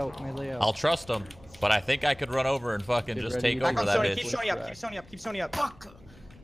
out. I'll trust him, but I think I could run over and fucking Get just ready take to over that Sony, bitch. keep Sony up, keep Sony up, keep Sony up. Fuck!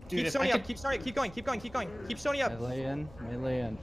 Dude, keep Sony up, could- keep Sony keep going, keep going, keep going. Keep Sony up. Melee in, melee in.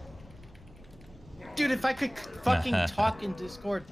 Dude, if I could fucking talk in Discord.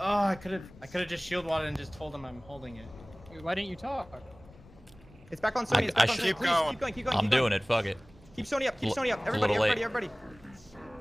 Oh, I could have I could have just shield walled and just told him I'm holding it. Why didn't you talk? It's back on I- Sony, it's I on should- Sony. Keep Please, going. keep going, keep going. I'm keep doing going. it. Fuck it. Keep Sony up, keep L- Sony up. it's a Everybody, everybody, everybody.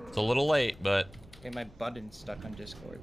It's a little late, but Okay, my button's stuck on Discord.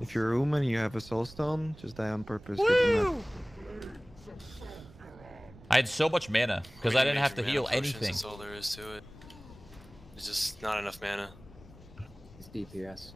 If you're a woman, you have a soul stone. Just die on purpose. give I had so much mana because I Reading didn't have to heal anything. That's all there is to it. It's just not enough mana. It's DPS.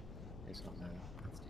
It's not mana. It's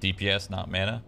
DPS. DPS, not mana.